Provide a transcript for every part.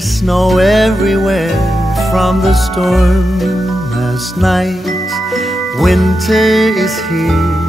There's snow everywhere from the storm last night. Winter is here.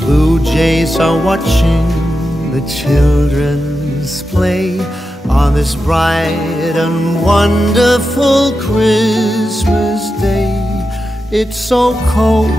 Blue jays are watching the children's play on this bright and wonderful Christmas day. It's so cold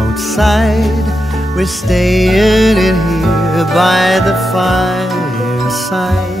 outside. We're staying in here by the fireside.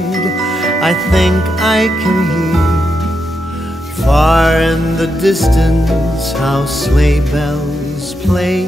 I think I can hear far in the distance how sleigh bells play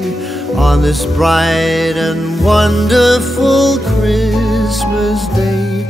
on this bright and wonderful Christmas day.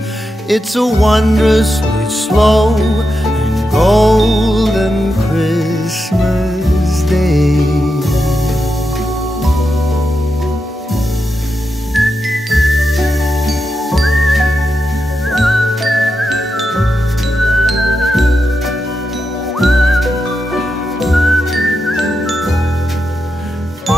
It's a wondrously slow and golden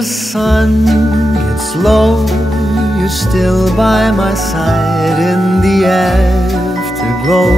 the sun gets low, you're still by my side in the afterglow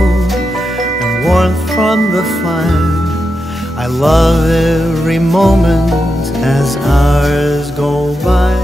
and warmth from the fire. I love every moment as hours go by,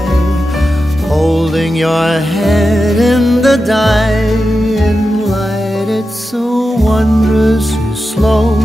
holding your head in the dying light. It's so wondrously slow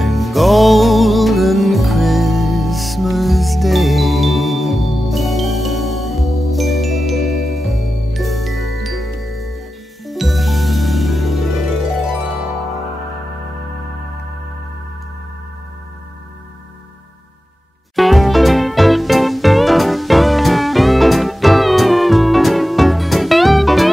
and golden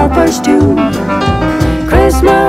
helpers too. Christmas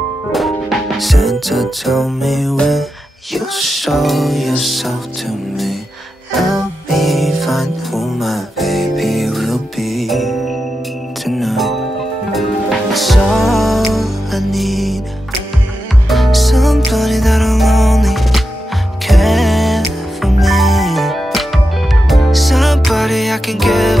give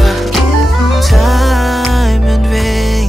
time and ring.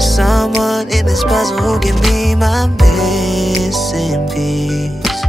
Someone in this puzzle who can be my missing piece.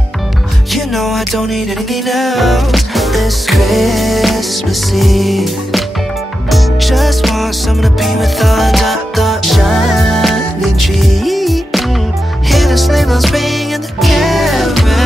You know I don't need anything else this Christmas Eve. Just want someone to be with under the shining tree. Hear the sleigh bells ring and the caroling.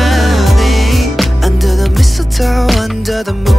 Under the mistletoe, under the moonlight.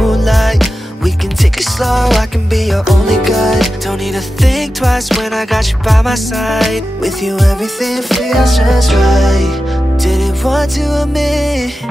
Can take it slow, I can be your only guide. Don't need to think twice when I got you by my side. With you, everything feels just right. Didn't want to admit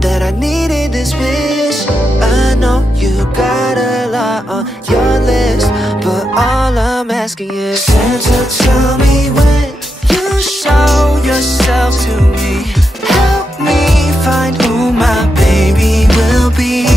that I needed this wish. I know you got a lot on your list, but all I'm asking is Santa, tell me when you show yourself to me. Help me find who my baby will be.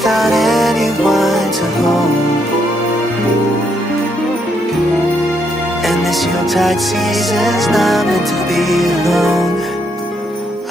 Without anyone to hold. And this season's not meant to be alone.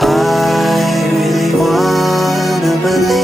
I really wanna believe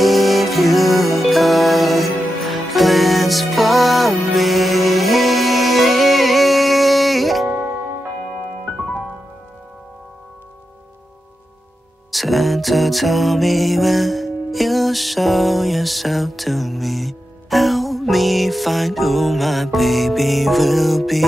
Santa, tell me when you show yourself to me. Help me find who my baby will be.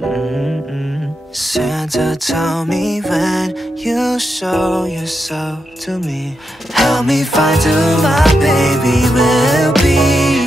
Mm-mm. Santa, tell me when you show yourself to me. Help me find who my baby will be.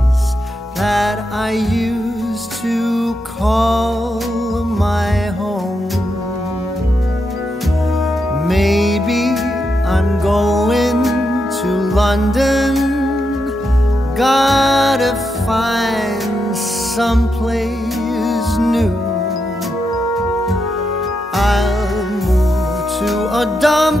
A dump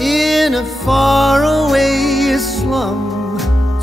in a faraway slum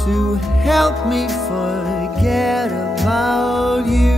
to help me forget about you.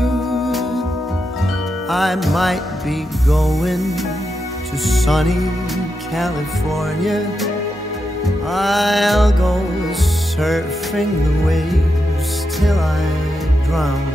I might be going to sunny California. I'll go surfing the waves till I drown.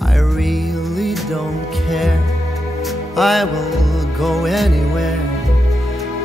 I really don't care. I will go anywhere.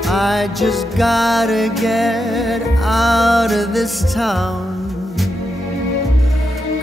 I just gotta get out of this town.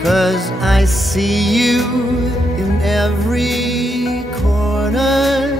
Cause I see you in every corner.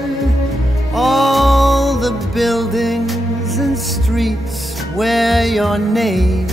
All the buildings and streets where your name.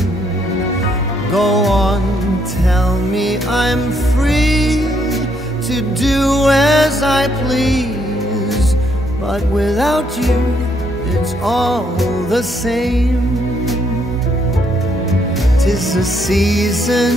Go on, tell me I'm free to do as I please. But without you, it's all the same. Tis a season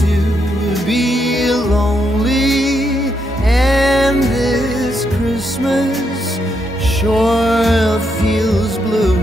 to be lonely, and this Christmas sure feels blue.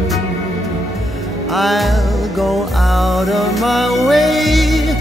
I'll go out of my way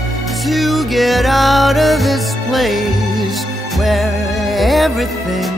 to get out of this place where everything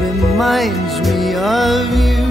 reminds me of you.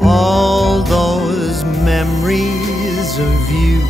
All those memories of you,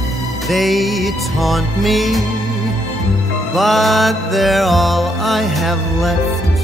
they taunt me, but they're all I have left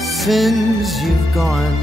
since you've gone.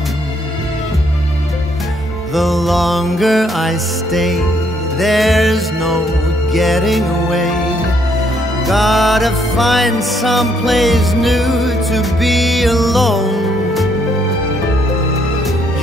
The longer I stay, there's no getting away. Gotta find some place new to be alone.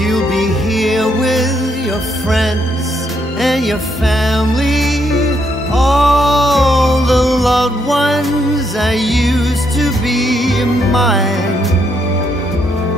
You'll be here with your friends and your family, all the loved ones that used to be mine.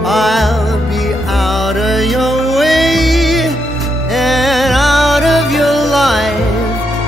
I'll be out of your way and out of your life,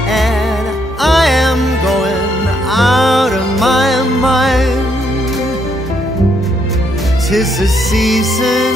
and I am going out of my mind. Tis a season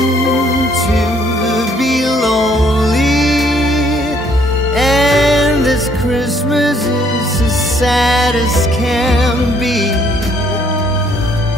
sad as can be.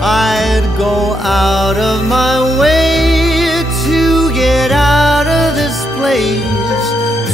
I'd go out of my way to get out of this place,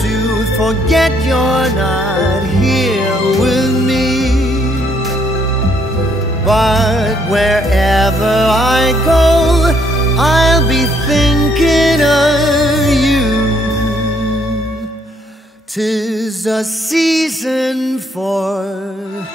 to forget you're not here with me. But wherever I go, I'll be thinking of. Tis a season for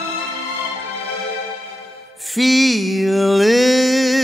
feeling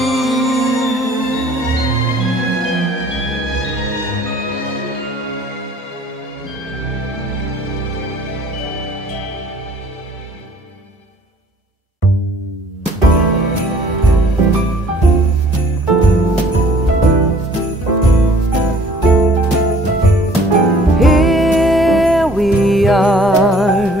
are,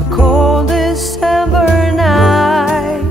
a cold December night.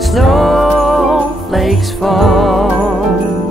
Snowflakes fall,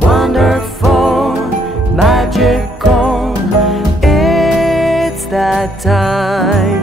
wonderful, magical. It's that time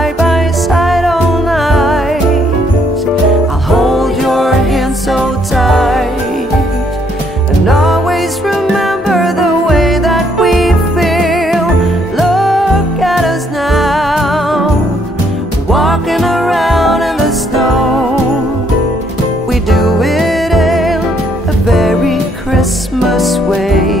Christmas way.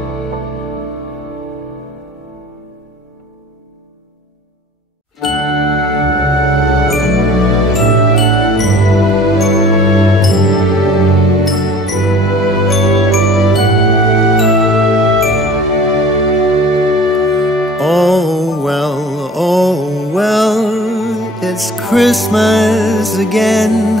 Christmas again.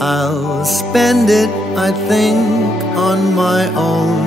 I'll spend it, I think, on my own.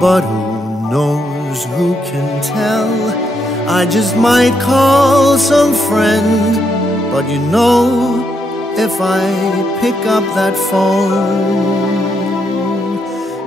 But who knows, who can tell? I just might call some friend. But you know, if I pick up that phone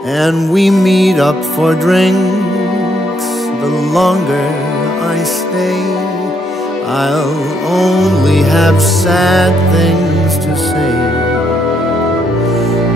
and we meet up for drinks, the longer I stay. I'll only have sad things to say.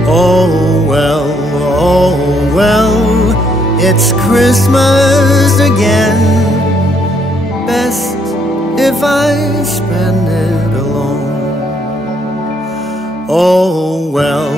Oh well, oh well, it's Christmas again. Best if I spend it alone. Oh well,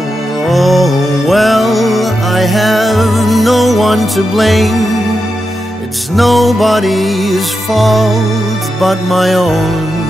oh well, I have no one to blame. It's nobody's fault but my own.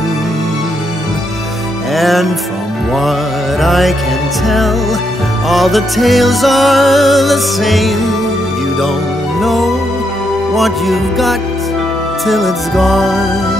And from what I can tell, all the tales are the same. You don't know what you've got till it's gone.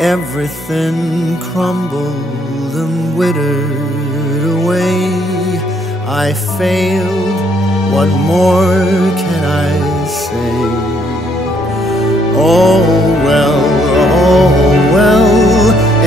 Everything crumbled and withered away. I failed what more can I say? Oh well, oh well,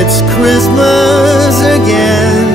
it's Christmas again.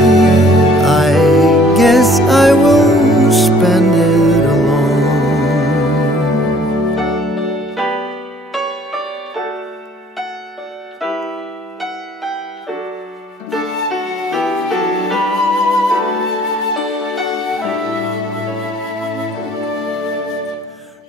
I guess I will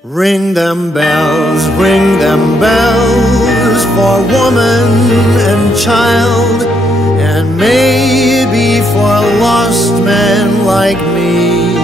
Ring them bells, ring them bells for woman and child, and maybe for lost man like me.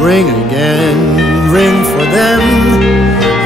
Ring again, ring for them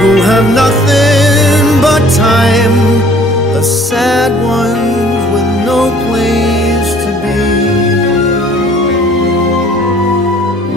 who have nothing but time, the sad ones with no place to be.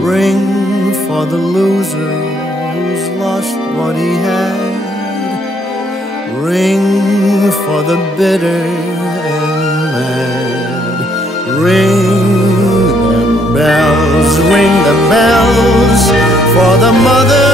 Ring for the loser who's lost what he had. Ring for the bitter and mad. Ring them bells, ring the bells for the mother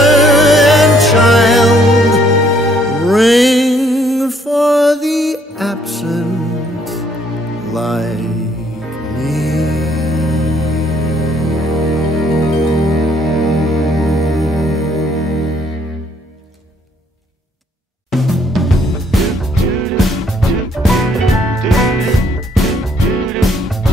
and child. Ring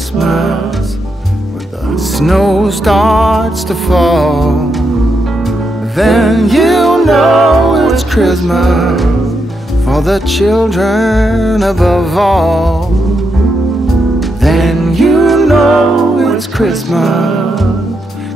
Christmas. When the snow starts to fall, then you know it's Christmas for the children above all. Then you know it's Christmas.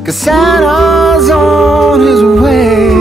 Cause Santa's on his way.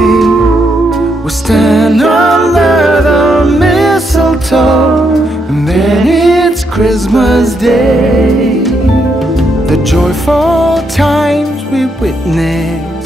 We stand under the mistletoe, and then Christmas Day. The joyful times we witness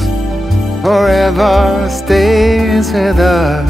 forever stays with us.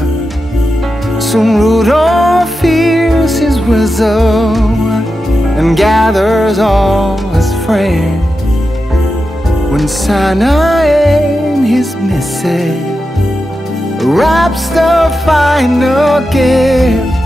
Soon Rudolph hears his whistle and gathers all his friends. When Santa and his missus wraps the final gift,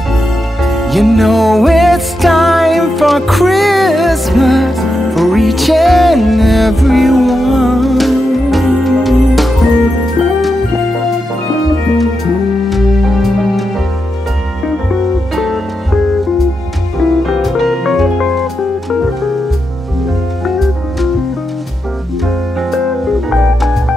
you know it's time for Christmas for each and every one.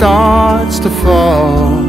Starts to fall.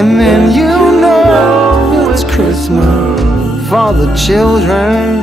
And then you know it's Christmas for the children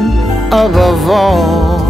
above all.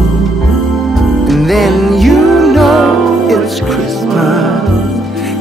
And then you know it's Christmas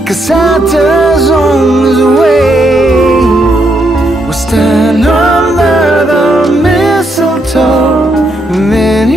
cause Santa's on his way. We stand under the mistletoe and then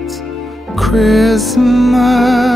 it's Christmas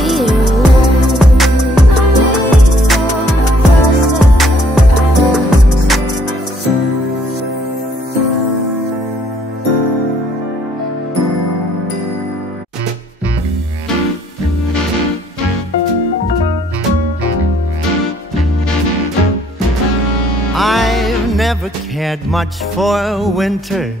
winter.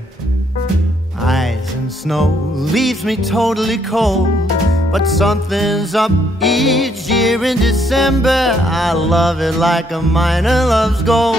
Ice and snow leaves me totally cold. But something's up each year in December. I love it like a miner loves gold.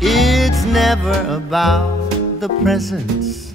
It's never about the presents,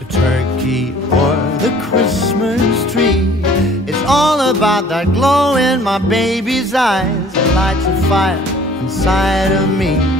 the turkey or the Christmas tree. It's all about that glow in my baby's eyes that lights a fire inside of me.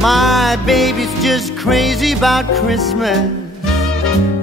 My baby's just crazy about Christmas.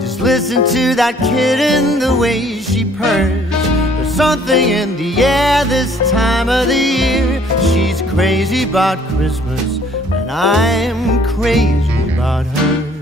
Just listen to that kitten, the way she purrs. There's something in the air this time of the year. She's crazy about Christmas, and I'm crazy about her.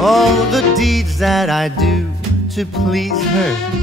All the deeds that I do to please her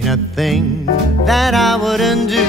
ain't a thing that I wouldn't do.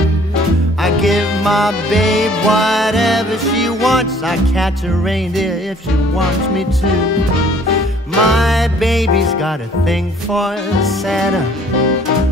I give my babe whatever she wants. I catch a reindeer if she wants me to. My baby's got a thing for Santa.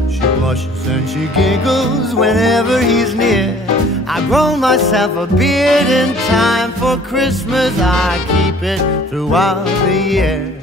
She blushes and she giggles whenever he's near. I grow myself a beard in time for Christmas. I keep it throughout the year.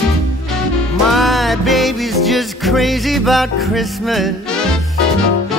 My baby's just crazy about Christmas.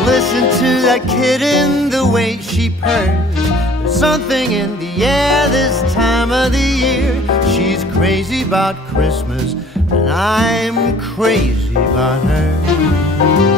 Listen to that kitten, the way she purrs. There's something in the air this time of the year. She's crazy about Christmas, and I'm crazy about her.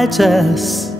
Spirit guides us.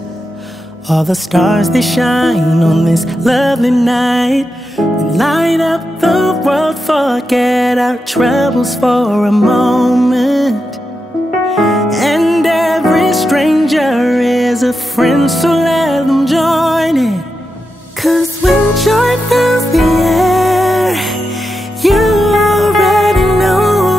All the stars they shine on this lovely night. We light up the world, forget our troubles for a moment.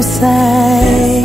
Sight.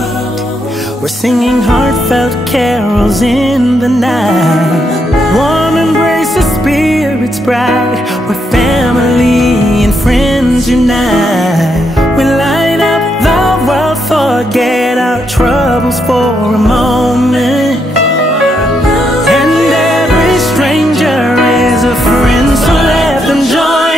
We're singing heartfelt carols in the night. Warm embrace of spirits bright. We're family and friends unite. We light up the world, forget our troubles for a moment.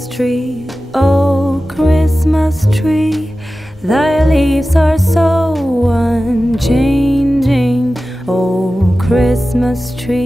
Christmas tree, oh Christmas tree, thy leaves are so unchanging, oh Christmas tree.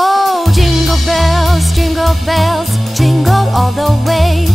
Oh, jingle bells, jingle bells, jingle all the way.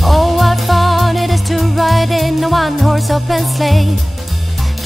Oh, what fun it is to ride in a one horse open sleigh.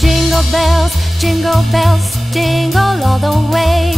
Jingle bells, jingle bells, jingle all the way.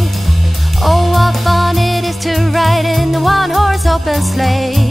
Oh, what fun it is to ride in a one horse open sleigh.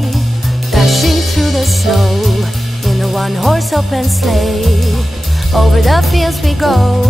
Dashing through the snow in a one horse open sleigh. Over the fields we go,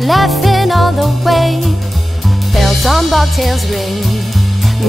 laughing all the way. On bobtails ring,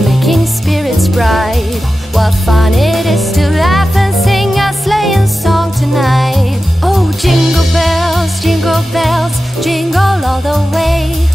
making spirits bright. What fun it is to laugh and sing a sleighing song tonight. Oh, jingle bells, jingle bells, jingle all the way.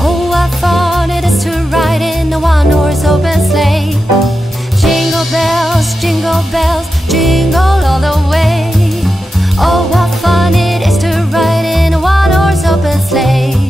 Oh, what fun it is to ride in a one horse open sleigh. Jingle bells, jingle bells, jingle all the way. Oh, what fun it is to ride in a one horse open sleigh.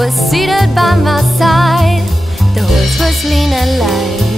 Was seated by my side. The horse was lean and lank,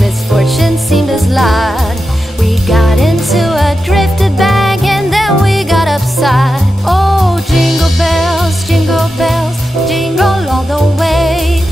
misfortune seemed as loud. We got into a drifted bag and then we got upside. Oh, jingle bells, jingle bells, jingle all the way.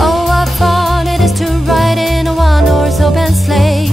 Oh, what fun it is to ride in a one horse open sleigh.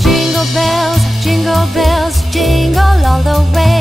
Jingle bells, jingle bells, jingle all the way.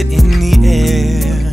it in the air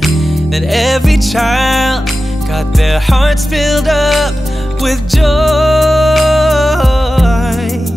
that every child got their hearts filled up with joy.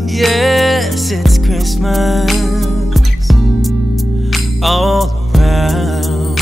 Yes, it's Christmas all around.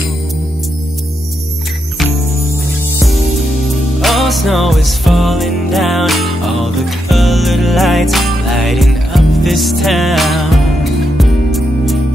All snow is falling down, all the colored lights lighting up this town.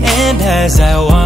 And as I walk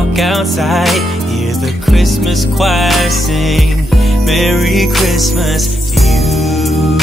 outside Hear the Christmas choir sing. Merry Christmas to you.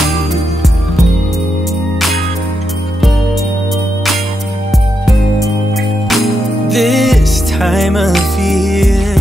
This time of year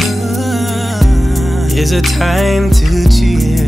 ah, Is a time to cheer.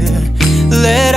Let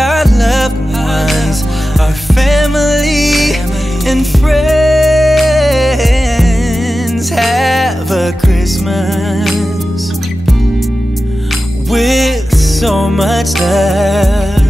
so much love.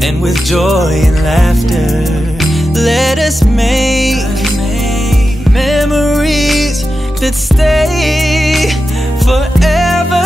And with joy and laughter let us make memories that stay forever.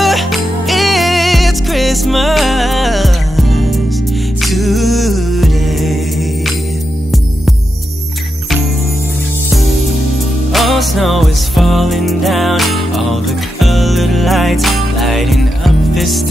It's christmas.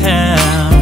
town.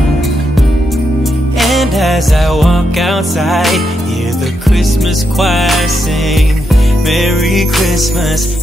And as I walk outside Hear the Christmas choir sing. Merry Christmas